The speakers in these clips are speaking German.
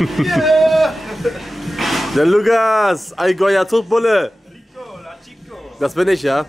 Yeah! Der Lukas, Allgäuer Zuchtbulle. Das bin ich, ja.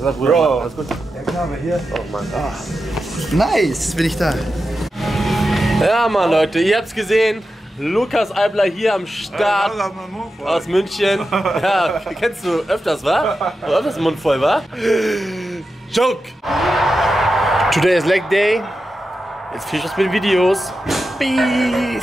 Was Bruder? Bro. Alles gut? Ja klar, aber hier. Oh Mann. Nice, jetzt bin ich da. Ja, Mann, Leute, ihr habt's gesehen. Lukas Eibler hier am Start aus München. Ja, kennst du öfters, wa? Du öfters den Mund voll, wa? Joke! Today is leg day. Jetzt viel Spaß mit den Videos. Peace!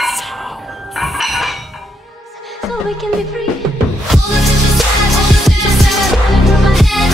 so we can be free. The things you said, all the things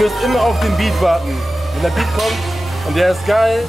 müsst immer auf den Beat warten. Wenn der Beat kommt und der ist geil,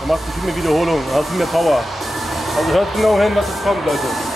dann machst du viel mehr Wiederholung, dann hast du viel mehr Power. Also hört genau hin, was jetzt kommt, Leute.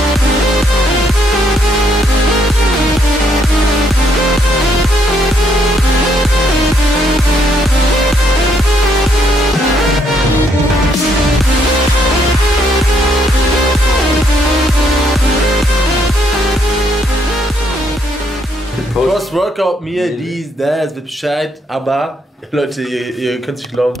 Post-Workout, mir, dies, das, wird Bescheid, aber Leute, ihr, ihr könnt es nicht glauben.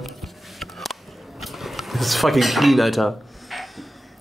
Das ist fucking clean, Alter.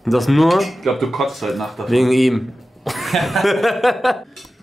Und das nur Ich glaube, du kotzt heute Nacht davon. wegen ihm.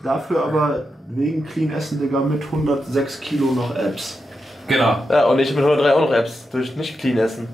Dafür aber wegen Clean Essen, Digga, mit 106 Kilo noch Apps. Genau. Ja, und ich mit 103 auch noch Apps durch nicht clean essen.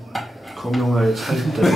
Komm, Junge, jetzt halt das.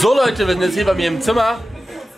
So Leute, wir sind jetzt hier bei mir im Zimmer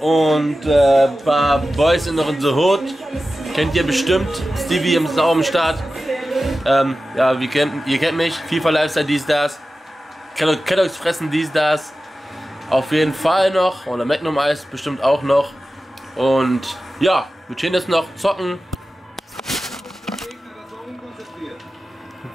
und äh, ein paar Boys sind noch in the Hood. Kennt ihr bestimmt. Stevie ist auch am Start. Ähm, ja, wie kennt, ihr kennt mich. FIFA Lifestyle, dies, das. Kellogg's fressen, dies, das. Auf jeden Fall noch. Oder Magnum Eis bestimmt auch noch. Und ja, wir chillen jetzt noch, zocken.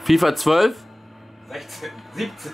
FIFA 12. 16, 17.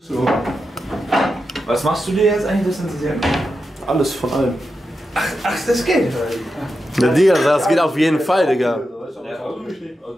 So, Was machst du dir jetzt eigentlich? Das interessiert mich. Alles von allem. Ach, das geht. Ja, Digga, das geht auf jeden Fall, Digga.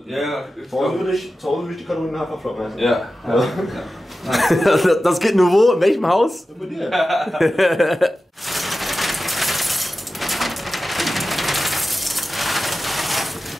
Ja, ja. Zu Hause würde ich, zu Hause würde ich die Kalorien in essen. Ja. Das geht nur wo? In welchem Haus? Bei dir.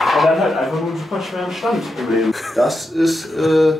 Er hat halt einfach nur einen super schweren Stand im Leben. Das ist, äh,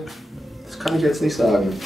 das kann ich jetzt nicht sagen.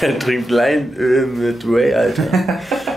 Er trinkt Leinöl mit Ray, Alter.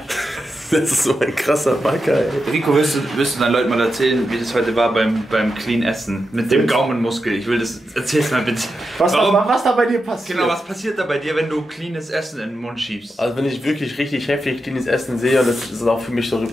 Das ist so ein krasser Macker, ey. Rico, willst du, willst du deinen Leuten mal erzählen, wie das heute war beim, beim Clean Essen? Mit dem Gaumenmuskel. Ich will das. Erzähl's mal bitte. Was, Warum? da, was da bei dir passiert? Genau, was passiert da bei dir, wenn du cleanes Essen in den Mund schiebst? Also wenn ich wirklich richtig heftig cleanes Essen sehe und das ist auch für mich so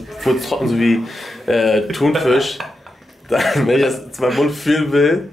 trocken, so wie äh, Thunfisch, dann, wenn ich das zu meinem Mund fühlen will,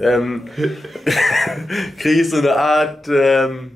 ähm, kriege ich so eine Art ähm,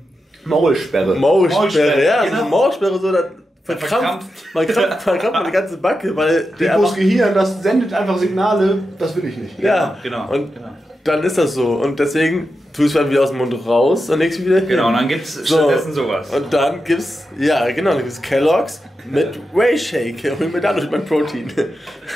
Maulsperre. Maulsperre. Maulsperre, Ja, so genau. eine Maulsperre, so dann verkrampft, Verkrampft. man krampft, verkrampft meine ganze Backe, weil der einfach, Gehirn, das sendet einfach Signale, das will ich nicht. ja, Genau. Und genau. dann ist das so. Und deswegen tust du es wieder aus dem Mund raus und legst wieder hin. Genau, und dann gibt's So. stattdessen sowas. Und dann gibt's, ja genau, dann gibt's Kellogg's mit Whey Shake. Hol mir dadurch mein Protein.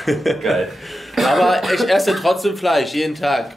Geil. Aber ich esse trotzdem Fleisch, jeden Tag.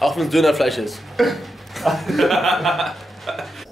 Auch wenn es Dönerfleisch ist.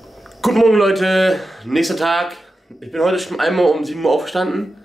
Guten Morgen Leute, nächster Tag. Ich bin heute schon einmal um 7 Uhr aufgestanden.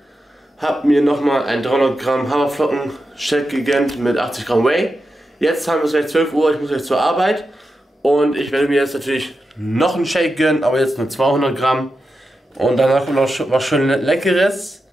Hab mir nochmal ein 300 Gramm Haferflocken Shake gegönnt mit 80 Gramm Whey. Jetzt haben wir es gleich 12 Uhr, ich muss gleich zur Arbeit. Und ich werde mir jetzt natürlich noch einen Shake gönnen, aber jetzt nur 200 Gramm. Und danach noch was schön Le- Leckeres.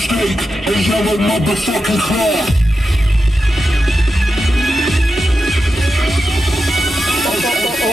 Mistake, and yellow motherfucking claw.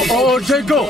Oh, Jacob!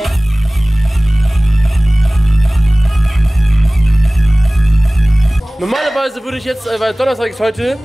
Normalerweise würde ich jetzt, äh, weil Donnerstag ist heute,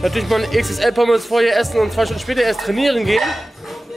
natürlich mal ein XXL-Pommes vorher essen und zwei Stunden später erst trainieren gehen.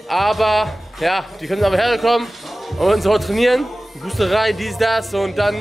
Aber ja, die können aber herkommen und so trainieren, Boosterei, dies, das und dann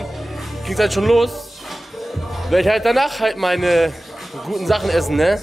ging es halt schon los. Werde ich halt danach halt meine guten Sachen essen, ne?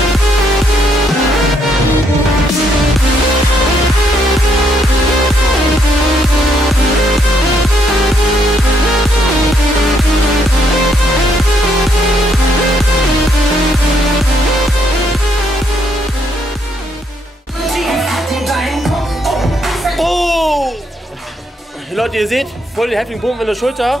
Ihr seht, voll den heftigen Pumpen in der Schulter.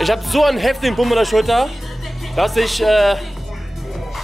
Ich habe so einen heftigen Pumpen in der Schulter, dass ich äh,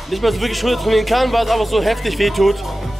nicht mehr so wirklich Schulter trainieren kann, weil es einfach so heftig weh tut.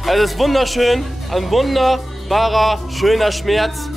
Also es ist wunderschön, ein wunderbarer, schöner Schmerz.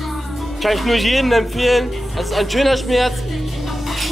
Kann ich nur jedem empfehlen. Es ist ein schöner Schmerz,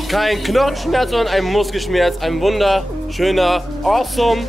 kein Knochenschmerz, sondern ein Muskelschmerz. Ein wunderschöner, awesome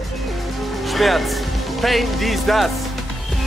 Schmerz. Pain, dies, das.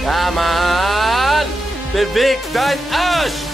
Ja, Mann! Beweg dein Arsch!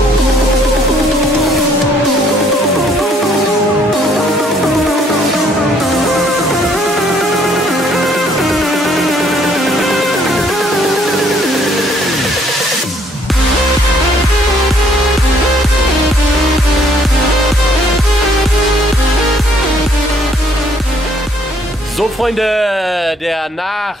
Freunde der Nacht.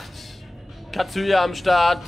Katsuya am Start.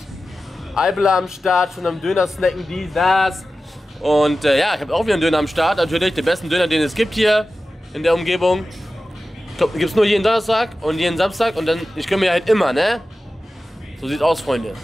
Albela am Start. Von einem Döner snacken, die, das. Und äh, ja, ich habe auch wieder einen Döner am Start. Natürlich den besten Döner, den es gibt hier in der Umgebung. Gibt es nur jeden Donnerstag und jeden Samstag. Und dann, ich komme mir halt immer, ne? So sieht's aus, Freunde.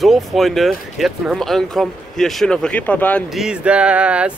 So, Freunde, jetzt sind wir angekommen. Hier schön auf der Reeperbahn, dies, das.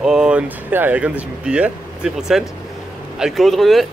Und ja, er gönnt sich ein Bier, 10%. Alkohol drin.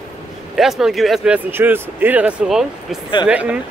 Erstmal gehen wir erstmal jetzt ein schönes Edelrestaurant, bisschen snacken.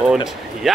Und ja.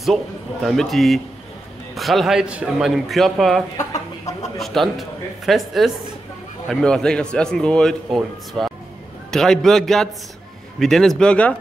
So, damit die Prallheit in meinem Körper standfest ist, habe ich mir was Leckeres zu essen geholt. Und zwar drei Burgers, wie Dennis Burger.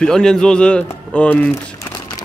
Sweet Onion Soße und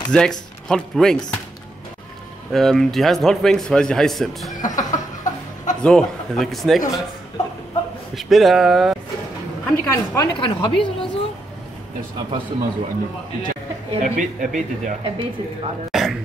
sechs Hot Wings. Ähm, die heißen Hot Wings, weil sie heiß sind. So, wird gesnackt. Bis später. Haben die keine Freunde, keine Hobbys oder so? Es passt immer so Er, er betet ja. Er betet gerade.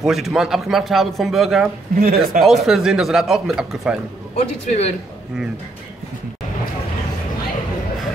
Wo ich die Tomaten abgemacht habe vom Burger, ist aus Versehen der Salat auch mit abgefallen. Und die Zwiebeln.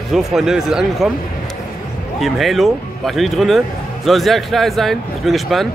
So, Freunde, wir sind angekommen. Hier im Halo. War ich noch nie drinne. Soll sehr klein sein. Ich bin gespannt.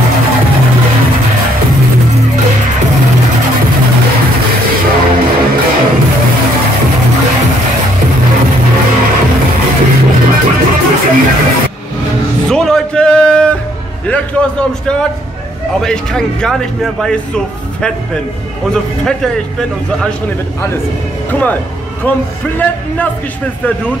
Kann gar nicht mehr, weil ich so fett bin. Und so fetter ich bin und so anstrengend wird alles. Guck mal, komplett nass geschwitzt Dude.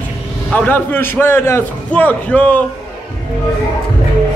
Aber dafür schwört das Fuck, yo.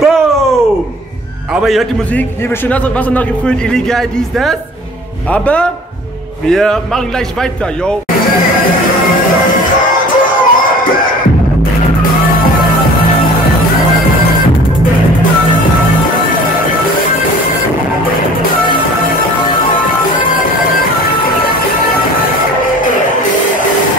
Boom. Aber ihr hört die Musik, hier wird schön nass und Wasser nachgefüllt, illegal, dies, das. Aber wir machen gleich weiter, yo.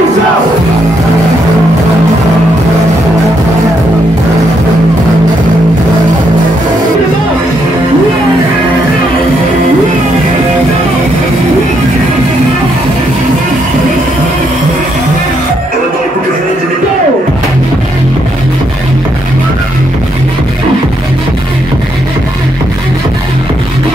Peace out!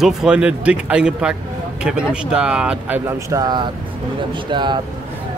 So, Freunde, dick eingepackt. Kevin am Start, Eibel am Start, Emil am Start.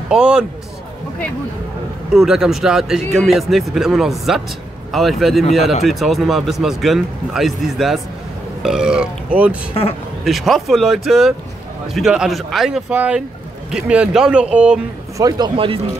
Und Okay, gut. Urudak am Start. Ich gönne mir jetzt nichts, ich bin immer noch satt. Aber ich werde mir natürlich zu Hause nochmal ein bisschen was gönnen. Ein Eis, dies, das. Und ich hoffe, Leute, das Video hat euch eingefallen. Gebt mir einen Daumen nach oben. Folgt doch mal diesen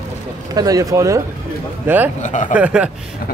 Penner hier vorne. Ne?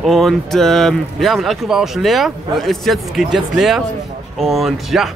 Und ähm, ja, mein Akku war auch schon leer. Ist jetzt, geht jetzt leer. Und ja.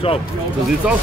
Ciao. So sieht's aus.